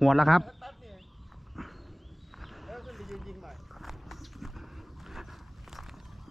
หัวแล้วครับแป๊บเดียวแล้วขึ้นไปยืนยิงใหม่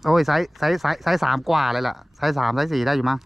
โอ้ยไซส์ไซส์ไซส์ไซส์สามกว่าเลยล่ะไซส์สามไซส์สี่ได้อยู่มั้ง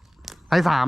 ไซส์สาม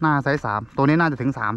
หน้าไซส์สามตัวนี้น่าจะถึงสาม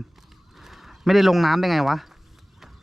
ไม่ได้ลงน้ำได้ไงวะ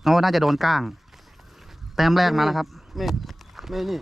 โอ้น่าจะโดนก้าง แต้มแรกมาแล้วครับไม่ไม่นี่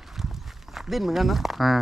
ดิ้นเหมือนกันนะอ่า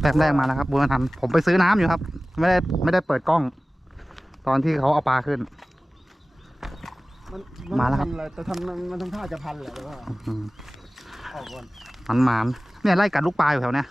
แต้มแรกมาแล้วครับบุญธรรมผมไปซื้อน้ำอยู่ครับ ไม่ได้ไม่ได้เปิดกล้อง ตอนที่เขาเอาปลาขึ้น มันมาแล้วครับทำอะไรแต่ทำมันมันทำท่าจะพันแหละแต่ว่าอืมออกก่อนมันหมานเนี่ยไล่กัดลูกปลาอยู่แถวเนี้ย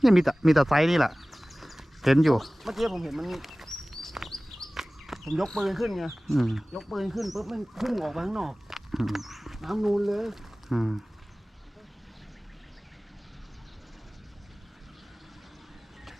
เนี่ยมีแต่มีแต่ไซส์นี่แหละเห็นอยู่ เมื่อกี้ผมเห็นมัน ผมยกปืนขึ้นไงอืมยกปืนขึ้นปุ๊บมันพุ่งออกไปข้างนอก อืมน้ำนูนเลยอืม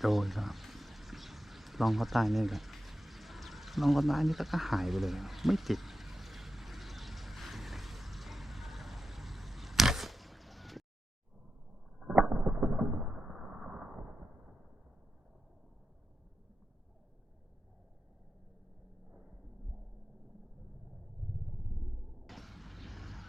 โดยครับลองเขาใต้นี่กันลองเขาใต้นี่ก็ก็หายไปเลยไม่ติด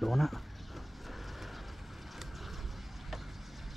โดนนะ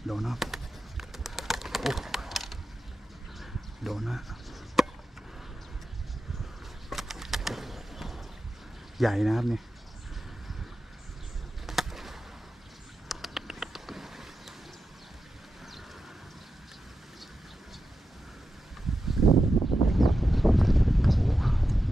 โดนนะโอ้โดนนะใหญ่นะครับเนี่ย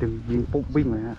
ดึงยิงปุ๊บวิ่งเลยฮะ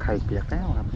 ไข่เปียกแล้วครับ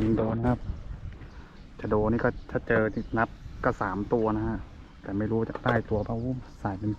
ยิงโดนครับจะโดนี่ก็ถ้าเจอนับก็สามตัวนะฮะ แต่ไม่รู้จะได้ตัวเปล่าสายเป็น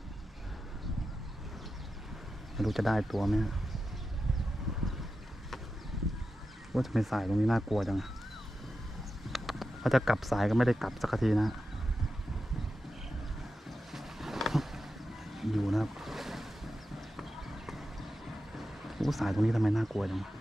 ไม่รู้จะได้ตัวไหมว่าจะไม่สายตรงนี้น่ากลัวจังถ้าจะกลับสายก็ไม่ได้กลับสักทีนะ อยู่นะครับโอ้สายตรงนี้ทำไมน่ากลัวจังวะ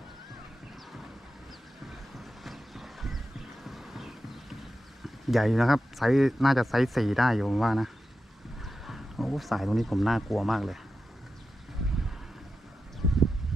ใหญ่นะครับไซส์น่าจะไซส์สี่ได้อยู่ผมว่านะโอ้สายตรงนี้ผมน่ากลัวมากเลย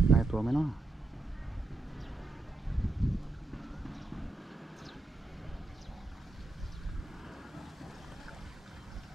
ได้ตัวไหมเนาะ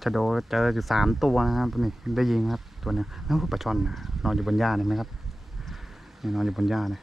จะโดเจออยู่สามตัวนะครับตัวนี้ได้ยิงครับ ตัวนี้ยเอ้าปลาช่อนนอนอยู่บนหญ้าเห็นไหมครับนี่นอนอยู่บนหญ้าเลย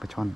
ปลาช่อน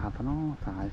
ขาดพะเน้อสาย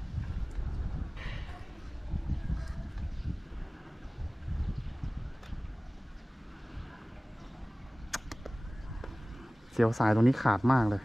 เสียวสายตรงนี้ขาดมากเลย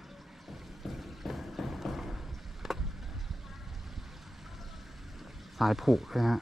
สายผูกนะฮะ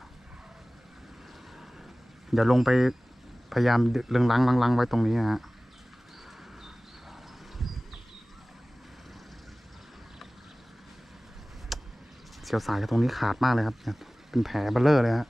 เดี๋ยวลงไปพยายามเรืองลังลังลังไว้ตรงนี้นะฮะเสียวสายตรงนี้ขาดมากเลยครับเนี่ยเป็นแผลเบลเลอร์เลยฮะ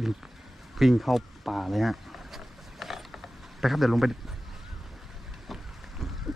วิ่ง วิ่งเข้าป่าเลยฮะไปครับเดี๋ยวลงไป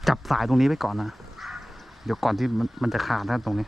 จับสายตรงนี้ไว้ก่อนนะ เดี๋ยวก่อนที่มันมันจะขาดนะตรงนี้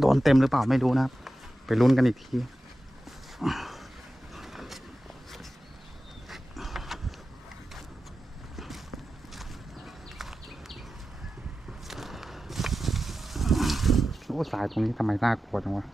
โดนเต็มหรือเปล่าไม่รู้นะครับ ไปลุ้นกันอีกทีโอ้สายตรงนี้ทำไมน่ากลัวจังวะ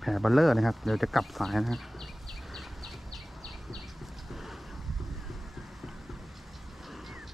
แผลเบลเลอร์เลยครับ เดี๋ยวจะกลับสายนะฮะ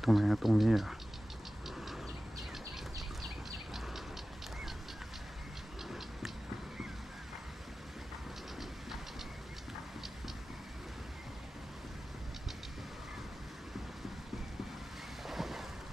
ตรงไหนนะตรงนี้เหรอ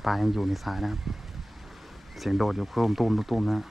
ลายังอยู่ในสายนะครับ เสียงโดดอยู่ตูมตูมตูมนะ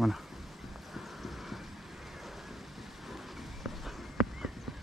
มันะ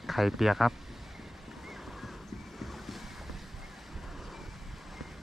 ไข่เปียกครับ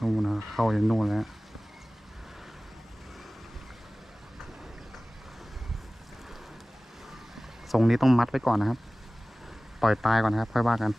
นู่นนะเข้ายันนู่นแล้วทรงนี้ต้องมัดไว้ก่อนนะครับ ปล่อยตายก่อนนะครับ ค่อยว่ากัน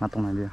มัดตรงไหนดี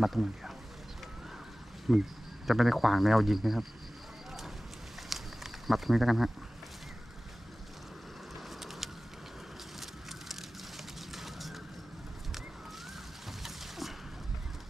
มัดตรงไหนดีมันจะไม่ได้ขวางแนวยิงนะครับมัดตรงนี้แล้วกันฮะ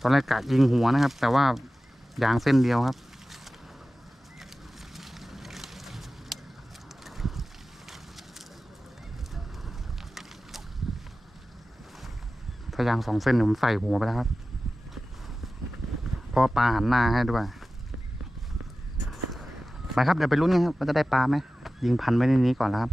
อนแรกกะยิงหัวนะครับ แต่ว่ายางเส้นเดียวครับ ถ้ายางสองเส้นผมใส่หัวไปแล้วครับพราะว่าปลาหันหน้าให้ด้วยไปครับเดี๋ยวไปลุ้นกันครับว่าจะได้ปลาไหมยิงพันไว้ในนี้ก่อนแล้วครับ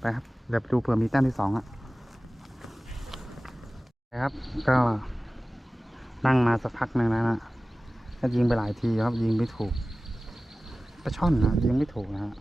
ไปครับเดี๋ยวไปดูเผื่อมีแต้มที่สองอะไปครับ ก็ นั่งมาสักพักหนึ่งแล้วนะก็ยิงไปหลายทีครับ ยิงไม่ถูกปลาช่อนนะยิงไม่ถูกนะฮะ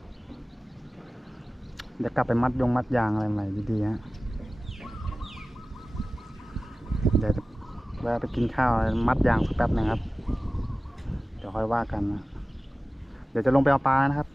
เดี๋ยวกลับไปมัดยงมัดยางอะไรใหม่ดีๆฮะเดี๋ยวแวะไปกินข้าวมัดยางสักแป๊บหนึงครับ เดี๋ยวค่อยว่ากันนะเดี๋ยวจะลงไปเอาปลานะครับ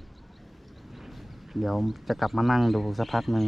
เดี๋ยวจะกลับมานั่งดูสักพักหนึ่ง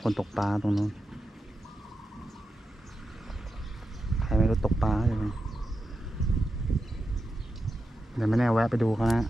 คนตกปลาตรงนู้น ใครไม่รู้ตกปลาอยู่นะเดี๋ยวไม่แน่แวะไปดูเขานะ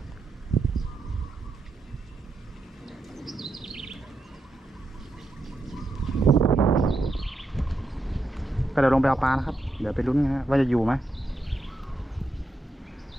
ก็เดี๋ยวลงไปเอาปลานะครับ เดี๋ยวไปลุ้นนะฮะว่าจะอยู่ไหม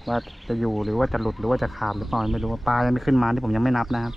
ว่าจะอยู่หรือว่าจะหลุดหรือว่าจะขาดหรือเปล่าไม่รู้ว่าปลายังไม่ขึ้นมาที่ผมยังไม่นับนะครับ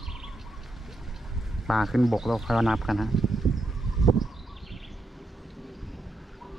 ปลาขึ้นบกแล้วค่อยนับกันฮะ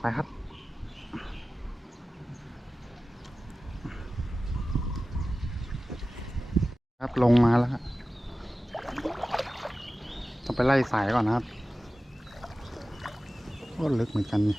ไปครับ ครับ ลงมาแล้วครับต้องไปไล่สายก่อนนะครับก็ลึกเหมือนกันนี่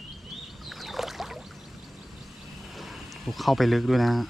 โอ้เข้าไปลึกด้วยนะฮะ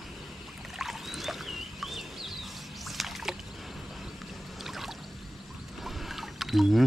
อืม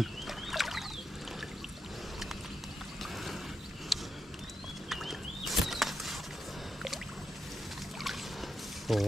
โอ้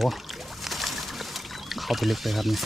เข้าไปลึกเลยครับนี่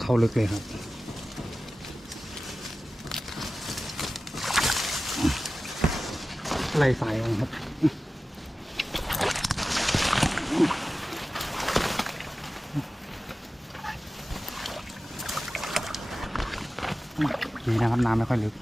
เข้าลึกเลยครับ ไล่สายกันครับดีนะครับน้ำไม่ค่อยลึก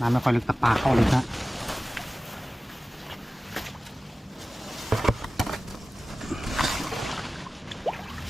น้ำไม่ค่อยลึกแต่ปลาเข้าลึกนะ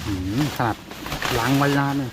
อืมขนาดล้างไว้นานเนี่ย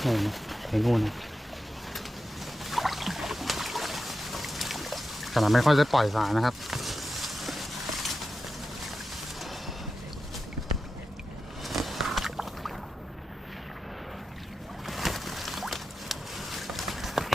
โอ้ นู่นขนาดไม่ค่อยจะปล่อยสายนะครับ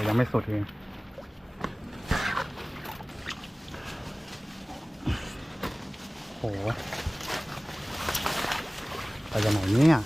ยังไม่สุดเองโหไปจากไหนเนี่ย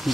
มา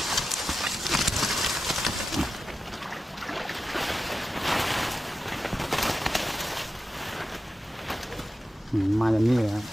จากนี่เลยครับ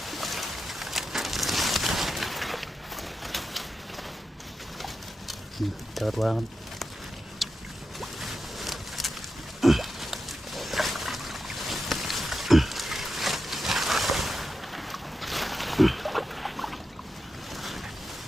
จอดว่าครับ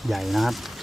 ใหญ่นะครับ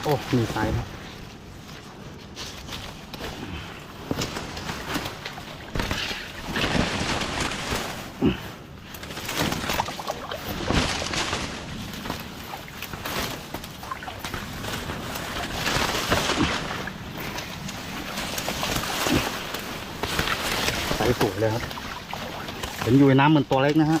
เห็นอยู่ในน้ำเหมือนตัวเล็กนะฮะ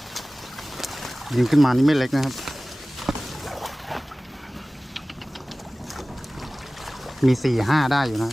ยิงขึ้นมานี่ไม่เล็กนะครับ มีสี่ห้าได้อยู่นะ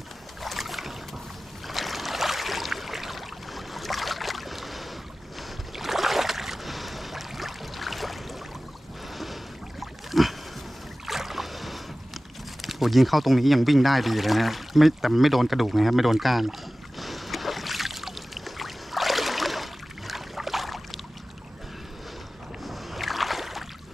โอ้ยิงเข้าตรงนี้ยังวิ่งได้ดีเลยนะไม่แต่มันไม่โดนกระดูกนะครับไม่โดนก้าน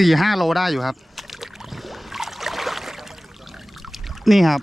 สี่ห้าโลได้อยู่ครับ นี่ครับ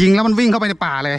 ยิงแล้วมันวิ่งเข้าไปในป่าเลย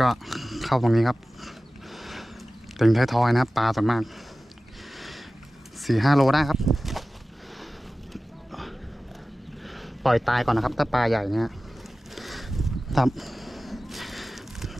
ก็เข้าตรงนี้ครับถึงท้ายทอยนะครับ ปลาส่วนมากสี่ห้าโลได้ครับ ป ล่อยตายก่อนนะครับ ถ้าปลาใหญ่เนี่ยครับ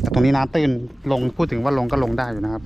แต่ตรงนี้น้ำตื้นลงพูดถึงว่าลงก็ลงได้อยู่นะครับ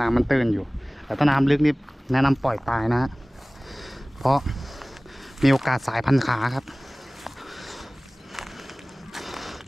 น้ำมันตื้นอยู่ แต่ถ้าน้ำลึกนี่แนะนำปล่อยตายนะฮะเพราะมีโอกาสสายพันขาครับ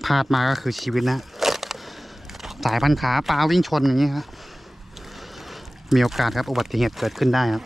พลาดมาก็คือชีวิตนะ สายพันขาปลาวิ่งชนอย่างนี้ครับมีโอกาสครับอุบัติเหตุเกิดขึ้นได้ครับ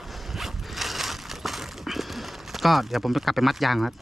ก็เดี๋ยวผมจะกลับไปมัดยางครับ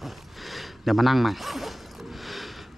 เดี๋ยวมานั่งใหม่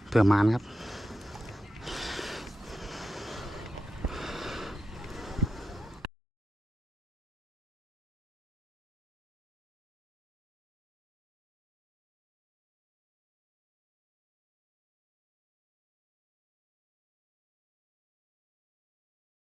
เผื่อมานครับ